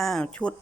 อ่าวชุด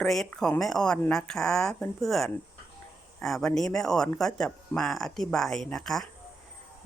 เรสของแม่ออนนะคะเพื่อนๆอ่าวันนี้แม่ออนก็จะมาอธิบายนะคะ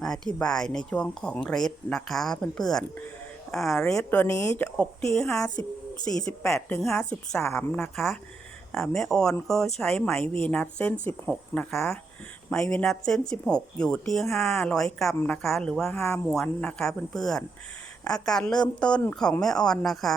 มาอธิบายในช่วงของเรสนะคะเพื่อนๆอ่าเรสตัวนี้จะอกที่ 50 48ถึง53 นะคะอ่าแม่ออนก็ใช้ไหมวีนัทเส้น 16 นะคะ ไหมวีนัทเส้น 16 อยู่ที่ 500 กรัมนะคะ หรือว่า 5 ม้วนนะคะเพื่อนๆ อาการเริ่มต้นของแม่ออนนะคะ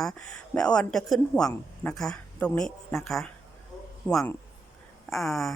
แม่ออนจะขึ้นห่วงนะคะ ตรงนี้นะคะ ห่วงอ่า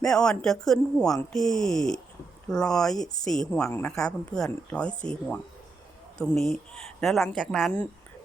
แม่ออนจะขึ้นห่วงที่ร้อยสี่ห่วงนะคะเพื่อนๆร้อยสี่ห่วง ตรงนี้ แล้วหลังจากนั้น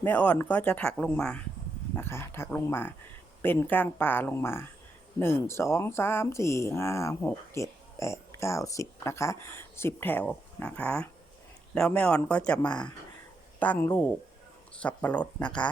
แม่ออนก็จะถักลงมานะคะ ถักลงมา เป็นก้างปลาลงมาหนึ่งสองสามสี่ห้าหกเจ็ดแปดเก้าสิบนะคะสิบแถวนะคะ แล้วแม่ออนก็จะมา ตั้งลูกสับปะรดนะคะ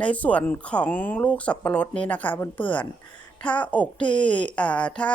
ในส่วนของลูกสับปะรดนี้นะคะเพื่อนๆ ถ้าอกที่ถ้า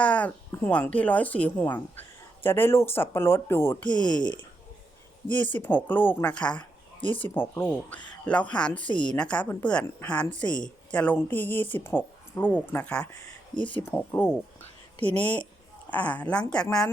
ห่วงที่ร้อยสี่ห่วง จะได้ลูกสับปะรดอยู่ที่ยี่สิบหกลูกนะคะยี่สิบหกลูก เราหารสี่นะคะเพื่อนๆ หารสี่จะลงที่ยี่สิบหกลูกนะคะยี่สิบหกลูก ทีนี้หลังจากนั้น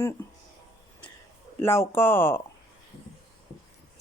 เราก็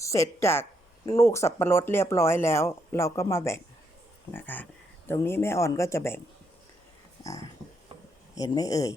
เสร็จจาก ลูกสับปะรดเรียบร้อยแล้ว เราก็มาแบ่งนะคะ ตรงนี้แม่อ่อนก็จะแบ่งเห็นไหมเอ่ย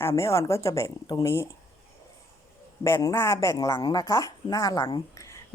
อ่าแม่อ่อนก็จะแบ่งตรงนี้ แบ่งหน้าแบ่งหลังนะคะ หน้าหลัง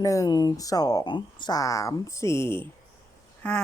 หนึ่งสองสามสี่ห้า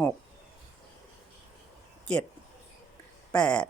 หกเจ็ดแปด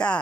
เก้า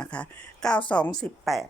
นะคะเก้าสองสิบแปด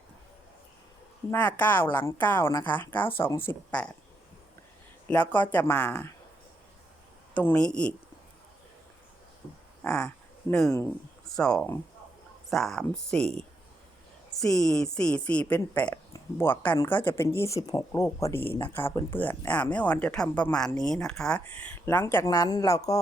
หน้าเก้าหลังเก้านะคะเก้าสองสิบแปดแล้วก็จะมาตรงนี้อีก อ่าหนึ่งสองสามสี่สี่สี่สี่เป็นแปดบวกกันก็จะเป็นยี่สิบหกลูกพอดีนะคะเพื่อนๆอ่าแม่ออนจะทำประมาณนี้นะคะ หลังจากนั้นเราก็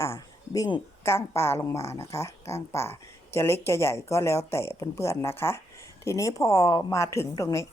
อ่าวิ่งก้างปลาลงมานะคะ ก้างปลาจะเล็กจะใหญ่ก็แล้วแต่เพื่อนๆนะคะ ทีนี้พอมาถึงตรงนี้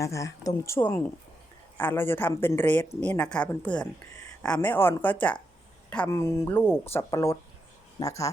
นะคะ ตรงช่วงเราจะทำเป็นเรสนี่นะคะเพื่อนๆแม่ออนก็จะทำลูกสับปะรดนะคะ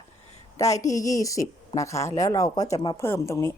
ได้ที่ยี่สิบนะคะ แล้วเราก็จะมาเพิ่มตรงนี้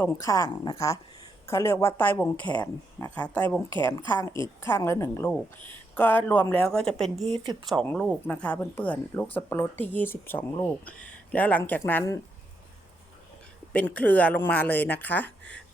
ตรงข้างนะคะเขาเรียกว่าใต้วงแขนนะคะ ใต้วงแขนข้างอีกข้างละหนึ่งลูก ก็รวมแล้วก็จะเป็นยี่สิบสองลูกนะคะเพื่อนๆ ลูกสับปะรดที่ยี่สิบสองลูก แล้วหลังจากนั้น เป็นเครือลงมาเลยนะคะ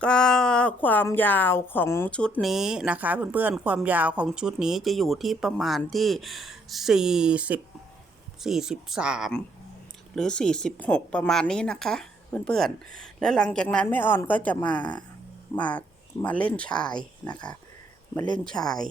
ก็ความยาวของชุดนี้นะคะ เพื่อนๆความยาวของชุดนี้จะอยู่ที่ประมาณที่ 40 43 หรือ 46 ประมาณนี้นะคะ เพื่อนๆ แล้วหลังจากนั้นแม่ออนก็จะมามามาเล่นชายนะคะ มาเล่นชาย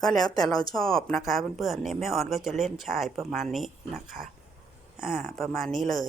ก็แล้วแต่เราชอบนะคะเพื่อนๆเนี่ยแม่ออนก็จะเล่นชายประมาณนี้นะคะ อ่าประมาณนี้เลย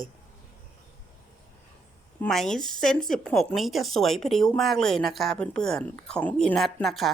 ไหมเส้นสิบหกนี้จะสวยพริ้วมากเลยนะคะเพื่อนๆของวีนัทนะคะ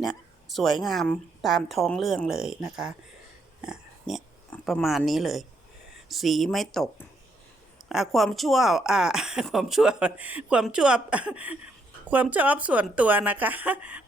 เนี่ยสวยงามตามท้องเรื่องเลยนะคะอะเนี่ยประมาณนี้เลย สีไม่ตกความชั่วอะความชั่ว ความชั่ว ความชอบส่วนตัวนะคะ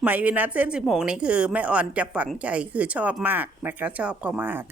ไหมวินัทเส้นสิบหกนี้คือแม่อ่อนจะฝังใจคือชอบมากนะคะ ชอบเขามาก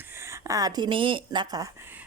อ่าทีนี้นะคะ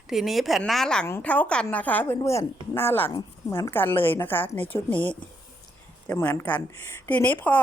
ทีนี้แผ่นหน้าหลังเท่ากันนะคะ เพื่อนๆหน้าหลังเหมือนกันเลยนะคะ ในชุดนี้จะเหมือนกัน ทีนี้พอ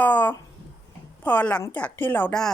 พอหลังจากที่เราได้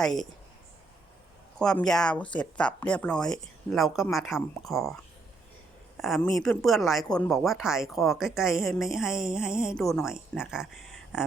ความยาวเสร็จสับเรียบร้อย เราก็มาทำคออมีเพื่อนๆหลายคนบอกว่าถ่ายคอใกล้ๆให้ไม่ให้ให้ให้ดูหน่อยนะคะ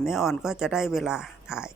แม่อ่อนก็จะได้เวลาถ่าย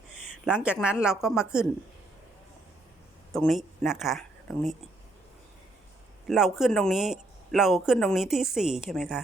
หลังจากนั้นเราก็มาขึ้น ตรงนี้นะคะ ตรงนี้ เราขึ้นตรงนี้ เราขึ้นตรงนี้ที่สี่ใช่ไหมคะ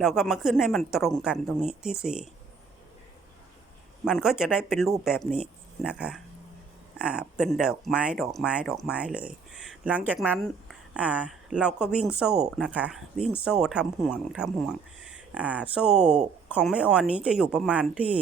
เราก็มาขึ้นให้มันตรงกันตรงนี้ที่สี่ มันก็จะได้เป็นรูปแบบนี้นะคะ อ่า เป็นดอกไม้ดอกไม้ดอกไม้เลย หลังจากนั้น อ่า เราก็วิ่งโซ่นะคะ วิ่งโซ่ทำห่วงทำห่วง อ่า โซ่ของแม่ออนนี้จะอยู่ประมาณที่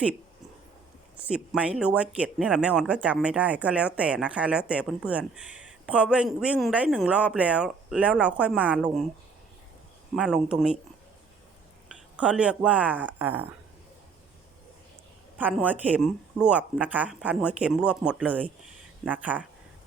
สิบสิบไหมหรือว่าเจ็ดนี่แหละแม่ออนก็จำไม่ได้ก็แล้วแต่นะคะ แล้วแต่เพื่อนๆ พอวิ่งวิ่งได้หนึ่งรอบแล้ว แล้วเราค่อยมาลง มาลงตรงนี้เขาเรียกว่าพันหัวเข็มรวบนะคะ พันหัวเข็มรวบหมดเลยนะคะ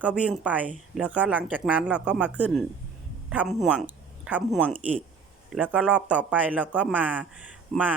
ก็วิ่งไปแล้วก็หลังจากนั้นเราก็มาขึ้นทำห่วงทำห่วงอีก แล้วก็รอบต่อไปเราก็มามา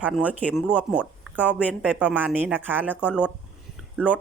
พันหัวเข็มรวบหมด ก็เว้นไปประมาณนี้นะคะ แล้วก็ลดลด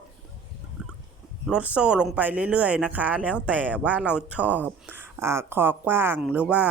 ลดโซ่ลงไปเรื่อยๆนะคะ แล้วแต่ว่าเราชอบอคอกว้างหรือว่า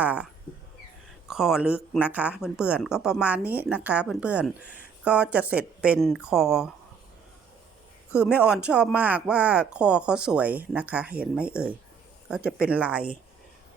คอลึกนะคะเพื่อนๆก็ประมาณนี้นะคะเพื่อนๆก็จะเสร็จเป็นคอ คือแม่ออนชอบมากว่าคอเขาสวยนะคะ เห็นไหมเอ่ย ก็จะเป็นลาย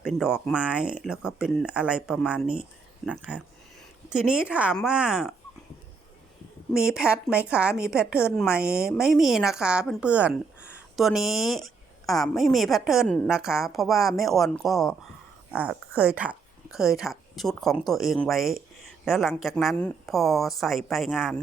เป็นดอกไม้แล้วก็เป็นอะไรประมาณนี้นะคะ ทีนี้ถามว่ามีแพทไหมคะ มีแพทเทิร์นไหม ไม่มีนะคะเพื่อนๆ ตัวนี้อ่าไม่มีแพทเทิร์นนะคะ เพราะว่าแม่ออนก็อ่าเคยถักเคยถักชุดของตัวเองไว้ แล้วหลังจากนั้นพอใส่ไปงาน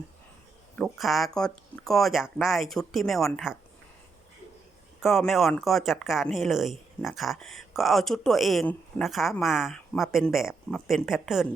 ลูกค้าก็ก็อยากได้ชุดที่แม่ออนถัก ก็แม่ออนก็จัดการให้เลยนะคะ ก็เอาชุดตัวเองนะคะมามาเป็นแบบมาเป็นแพทเทิร์น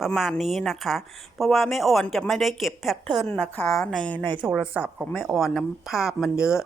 ประมาณนี้นะคะ เพราะว่าแม่ออนจะไม่ได้เก็บแพทเทิร์นนะคะ ในในโทรศัพท์ของแม่ออนนะภาพมันเยอะ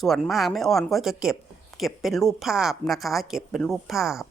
ส่วนมากแม่ออนก็จะเก็บเก็บเป็นรูปภาพนะคะ เก็บเป็นรูปภาพ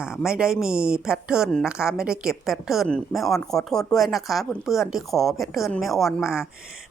าไม่ได้มีแพทเทิร์นนะคะ ไม่ได้เก็บแพทเทิร์นแม่ออนขอโทษด้วยนะคะ เพื่อนๆที่ขอแพทเทิร์นแม่ออนมา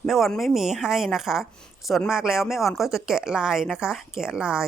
แม่ออนไม่มีให้นะคะ ส่วนมากแล้วแม่ออนก็จะแกะลายนะคะ แกะลาย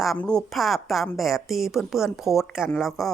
ตามรูปภาพตามแบบที่เพื่อนๆโพสต์กัน แล้วก็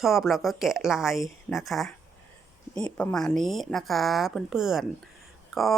ชอบแล้วก็แกะลายนะคะ นี่ประมาณนี้นะคะเพื่อนๆ ก็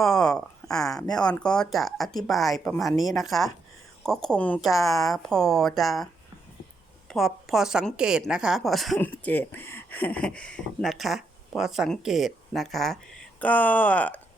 อาแม่ออนก็จะอธิบายประมาณนี้นะคะ ก็คงจะพอจะพอพอสังเกตนะคะ พอสังเกตนะคะ พอสังเกตนะคะ ก็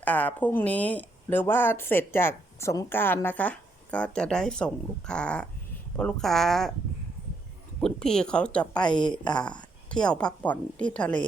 อาพรุ่งนี้หรือว่าเสร็จจากสงการนะคะ ก็จะได้ส่งลูกค้า เพราะลูกค้าคุณพี่เขาจะไปอาเที่ยวพักผ่อนที่ทะเล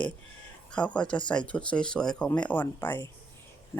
เขาก็จะใส่ชุดสวยๆของแม่ออนไป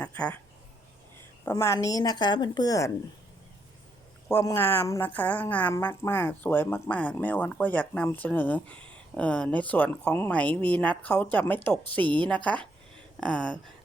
นะคะ ประมาณนี้นะคะเพื่อนๆ ความงามนะคะ งามมากๆ สวยมากๆ แม่ออนก็อยากนำเสนอในส่วนของไหมวีนัทเขาจะไม่ตกสีนะคะ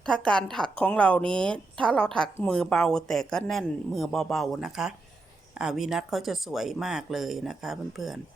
ถ้าการถักของเรานี้ ถ้าเราถักมือเบาแต่ก็แน่นมือเบาๆนะคะวีนัทเขาจะสวยมากเลยนะคะเพื่อนๆ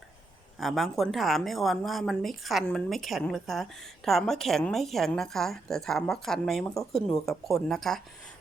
บางคนถามแม่ออนว่ามันไม่คันมันไม่แข็งเลยคะ ถามว่าแข็งไม่แข็งนะคะ แต่ถามว่าคันไหมมันก็ขึ้นอยู่กับคนนะคะ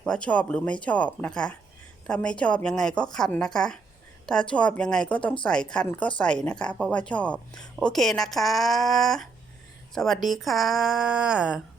ว่าชอบหรือไม่ชอบนะคะ ถ้าไม่ชอบยังไงก็คันนะคะ ถ้าชอบยังไงก็ต้องใส่คันก็ใส่นะคะ เพราะว่าชอบ โอเคนะคะ สวัสดีค่ะ